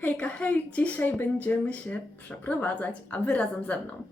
Hejka, hej! Dzisiaj będziemy się przeprowadzać, a wy razem ze mną.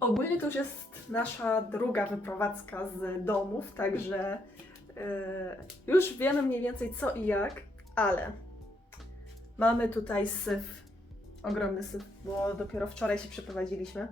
Ogólnie to już jest nasza druga wyprowadzka z domów, także yy, już wiemy mniej więcej co i jak, ale mamy tutaj syf, ogromny syf, bo dopiero wczoraj się przeprowadziliśmy.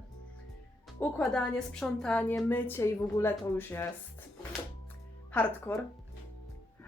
Układanie, sprzątanie, mycie i w ogóle to już jest hardcore.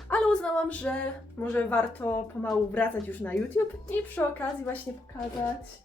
Ale uznałam, że może warto pomału wracać już na YouTube i przy okazji właśnie pokazać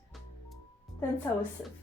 ten cały syf.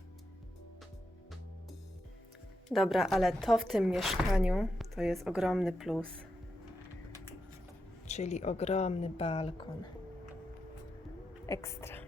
Dobra, ale to w tym mieszkaniu to jest ogromny plus. Czyli ogromny balkon. Ekstra.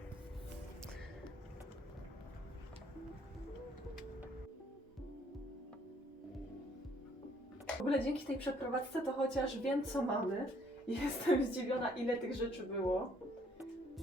Ogóle dzięki tej przeprowadzce to chociaż wiem, co mamy. Jestem zdziwiona, ile tych rzeczy było.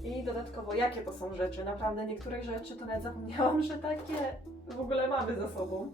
I dodatkowo, jakie to są rzeczy. Naprawdę niektórych rzeczy to nawet zapomniałam, że takie w ogóle mamy ze sobą.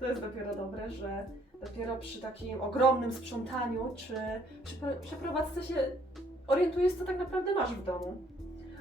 To jest dopiero dobre, że dopiero przy takim ogromnym sprzątaniu, czy przy przeprowadzce się orientujesz, co tak naprawdę masz w domu.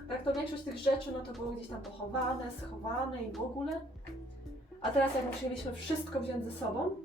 Tak to większość tych rzeczy, no to było gdzieś tam pochowane, schowane i w ogóle. A teraz jak musieliśmy wszystko wziąć ze sobą,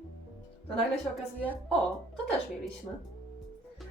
to nagle się okazuje, o, to też mieliśmy.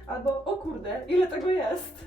Albo, o kurde, ile tego jest.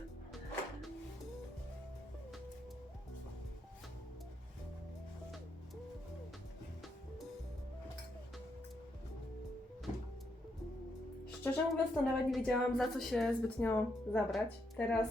Szczerze mówiąc, to nawet nie wiedziałam, za co się zbytnio zabrać. Teraz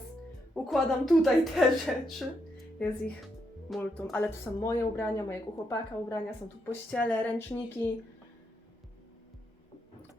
układam tutaj te rzeczy. Jest ich multum, ale tu są moje ubrania, mojego chłopaka ubrania, są tu pościele, ręczniki,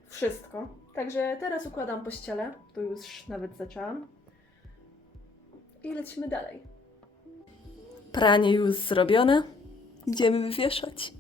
wszystko. Także teraz układam pościelę, tu już nawet zaczęłam. I lecimy dalej. Pranie już zrobione. Idziemy wywieszać.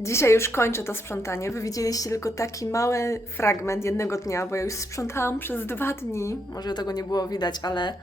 Dzisiaj już kończę to sprzątanie. Wy widzieliście tylko taki mały fragment jednego dnia, bo ja już sprzątałam przez dwa dni. Może tego nie było widać, ale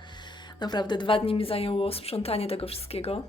naprawdę dwa dni mi zajęło sprzątanie tego wszystkiego.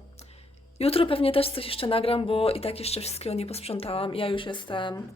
Jutro pewnie też coś jeszcze nagram, bo i tak jeszcze wszystkiego nie posprzątałam. Ja już jestem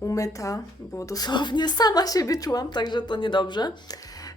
umyta, bo dosłownie sama siebie czułam, także to niedobrze.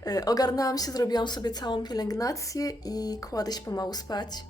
E, Ogarnęłam się, zrobiłam sobie całą pielęgnację i kładę się pomału spać.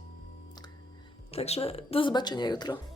Także do zobaczenia jutro.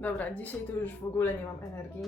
Dobra, dzisiaj to już w ogóle nie mam energii,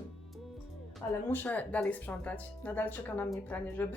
ale muszę dalej sprzątać. Nadal czeka na mnie pranie, żeby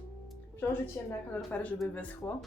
przełożyć je na kaloryfer, żeby wyschło.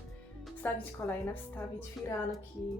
Wstawić kolejne, wstawić firanki.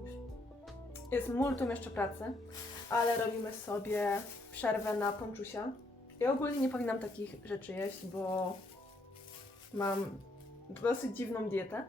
Jest multum jeszcze pracy, ale robimy sobie przerwę na ponczusia. Ja ogólnie nie powinnam takich rzeczy jeść, bo mam dosyć dziwną dietę.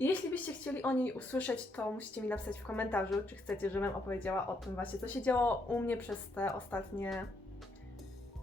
Jeśli byście chcieli o niej usłyszeć, to musicie mi napisać w komentarzu, czy chcecie, żebym opowiedziała o tym właśnie, co się działo u mnie przez te ostatnie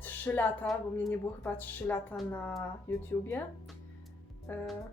3 lata, bo mnie nie było chyba 3 lata na YouTubie. E,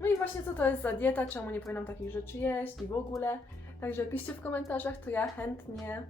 No i właśnie co to jest za dieta, czemu nie powinnam takich rzeczy jeść i w ogóle. Także piszcie w komentarzach, to ja chętnie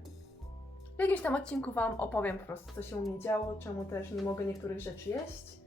w jakimś tam odcinku Wam opowiem po prostu, co się u mnie działo, czemu też nie mogę niektórych rzeczy jeść.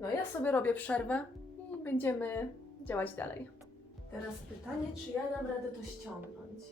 No ja sobie robię przerwę będziemy działać dalej. Teraz pytanie, czy ja dam radę to ściągnąć?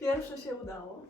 Pierwsze się udało.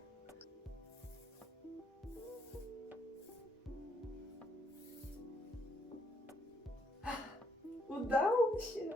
Udało się.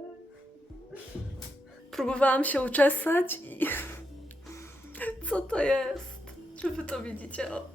Próbowałam się uczesać i... Co to jest? Czy wy to widzicie? O.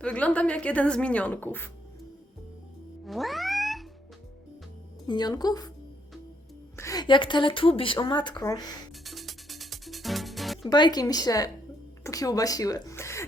Wyglądam jak jeden z minionków. Minionków? Jak teletubiś, o matko. Bajki mi się pokiełbasiły.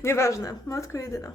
Nieważne, matko jedyna.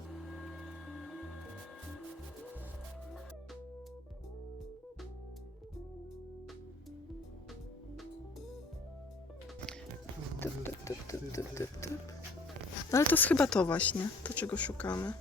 No ale to jest chyba to właśnie, to czego szukamy.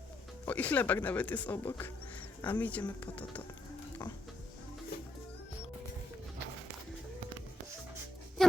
O, i chlebak nawet jest obok. A my idziemy po to, to.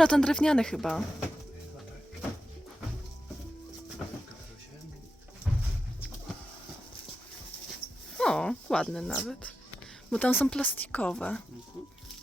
No, ten drewniany chyba. O, ładny nawet. Bo tam są plastikowe.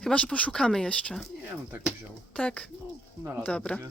Chyba, że poszukamy jeszcze. Nie, on tak wziął. Tak. No, na lato Dobra. sobie.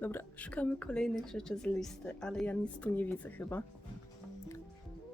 Dobra, szukamy kolejnych rzeczy z listy, ale ja nic tu nie widzę chyba.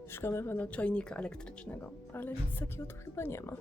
Szukamy pewno czajnika elektrycznego, ale nic takiego tu chyba nie ma.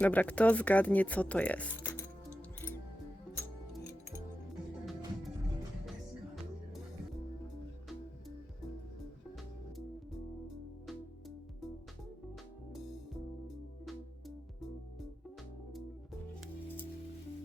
Dobra, kto zgadnie, co to jest?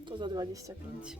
To za 25.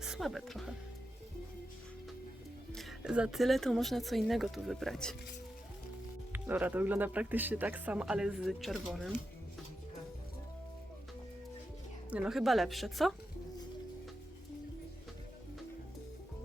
Słabe trochę. Za tyle to można co innego tu wybrać. Dobra, to wygląda praktycznie tak samo, ale z czerwonym. Nie no, chyba lepsze, co?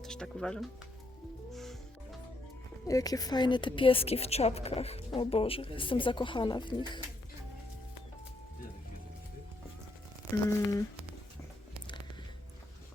Też tak uważam. Jakie fajne te pieski w czapkach. O Boże, jestem zakochana w nich. Mm.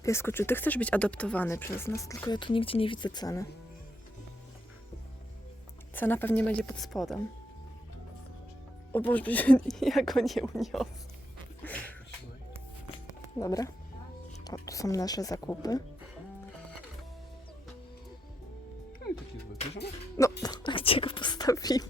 Piesku, czy ty chcesz być adoptowany przez nas? Tylko ja tu nigdzie nie widzę ceny. Cena pewnie będzie pod spodem. O Boże, ja go nie uniosę. Dobra. O, tu są nasze zakupy. No? No, a gdzie go postawimy?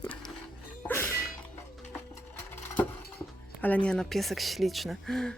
Ale nie no, piesek śliczny.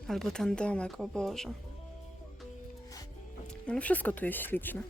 Albo ten domek, o Boże. No wszystko tu jest śliczne.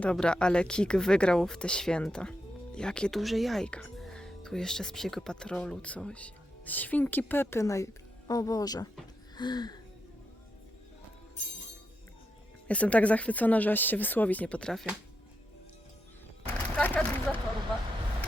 Dobra, ale Kik wygrał w te święta. Jakie duże jajka. Tu jeszcze z psiego patrolu coś. Świnki Pepy naj... O Boże. Jestem tak zachwycona, że aż się wysłowić nie potrafię. Taka duża torba.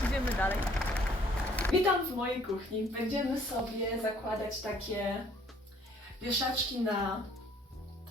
Idziemy dalej. Witam w mojej kuchni. Będziemy sobie zakładać takie wieszaczki na...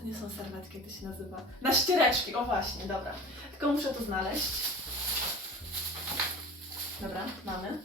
To nie są serwetki, to się nazywa. Na ściereczki, o właśnie, dobra. Tylko muszę to znaleźć. Dobra, mamy.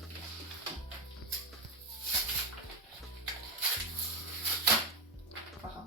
Aha.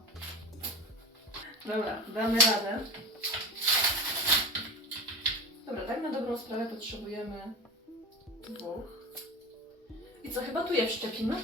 Dobra, damy radę. Dobra, tak na dobrą sprawę potrzebujemy dwóch. I co, chyba tu je wszczepimy?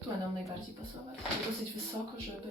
Tu będą najbardziej pasować. Dosyć wysoko, żeby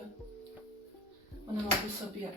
one mogły sobie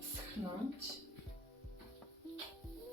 schnąć.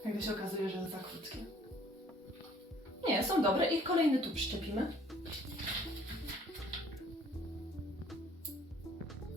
Jakby się okazuje, że za krótkie. Nie, są dobre i kolejny tu przyczepimy.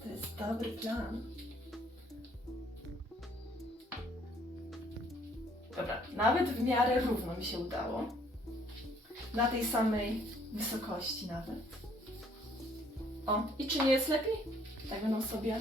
To jest dobry plan. Dobra, nawet w miarę równo mi się udało. Na tej samej wysokości nawet. O, i czy nie jest lepiej? Tak będą sobie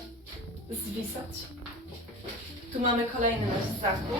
zwisać. Tu mamy kolejny nasz zakup.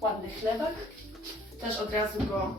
Ładny chlebak. Też od razu go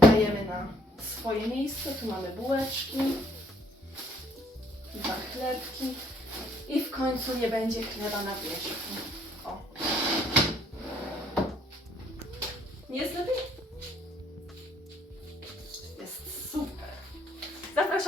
dajemy na swoje miejsce. Tu mamy bułeczki. Dwa chlebki. I w końcu nie będzie chleba na wierzchu. O. Nie jest lepiej?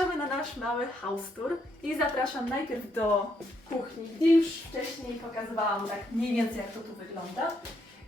Zapraszamy na nasz mały house tour i zapraszam najpierw do kuchni, gdzie już wcześniej pokazywałam tak mniej więcej jak to tu wygląda.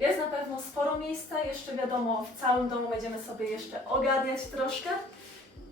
Jest na pewno sporo miejsca, jeszcze wiadomo w całym domu będziemy sobie jeszcze ogarniać troszkę,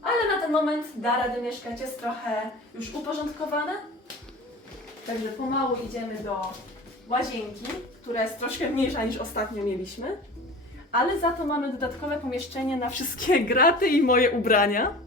ale na ten moment da radę mieszkać, jest trochę już uporządkowane. Także pomału idziemy do łazienki, która jest troszkę mniejsza niż ostatnio mieliśmy. Ale za to mamy dodatkowe pomieszczenie na wszystkie graty i moje ubrania.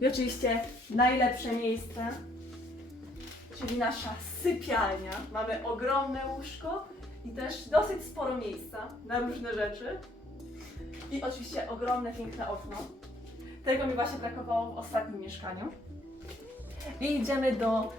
I oczywiście najlepsze miejsce, czyli nasza sypialnia. Mamy ogromne łóżko i też dosyć sporo miejsca na różne rzeczy. I oczywiście ogromne, piękne okno. Tego mi właśnie brakowało w ostatnim mieszkaniu. I idziemy do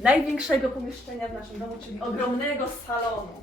największego pomieszczenia w naszym domu, czyli ogromnego salonu.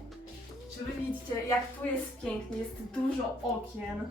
Czy wy widzicie, jak tu jest pięknie, jest dużo okien,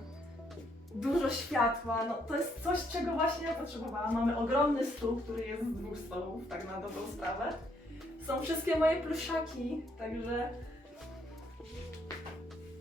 dużo światła, no to jest coś, czego właśnie ja potrzebowałam. Mamy ogromny stół, który jest z dwóch stołów, tak na dobrą sprawę. Są wszystkie moje pluszaki, także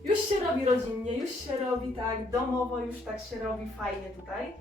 już się robi rodzinnie, już się robi tak domowo, już tak się robi fajnie tutaj.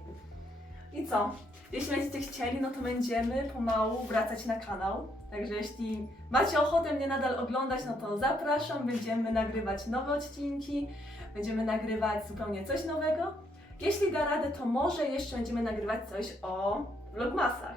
I co? Jeśli będziecie chcieli, no to będziemy pomału wracać na kanał. Także jeśli macie ochotę mnie nadal oglądać, no to zapraszam. Będziemy nagrywać nowe odcinki, będziemy nagrywać zupełnie coś nowego. Jeśli da radę, to może jeszcze będziemy nagrywać coś o vlogmasach.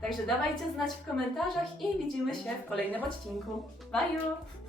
Także dawajcie znać w komentarzach i widzimy się w kolejnym odcinku. Bye!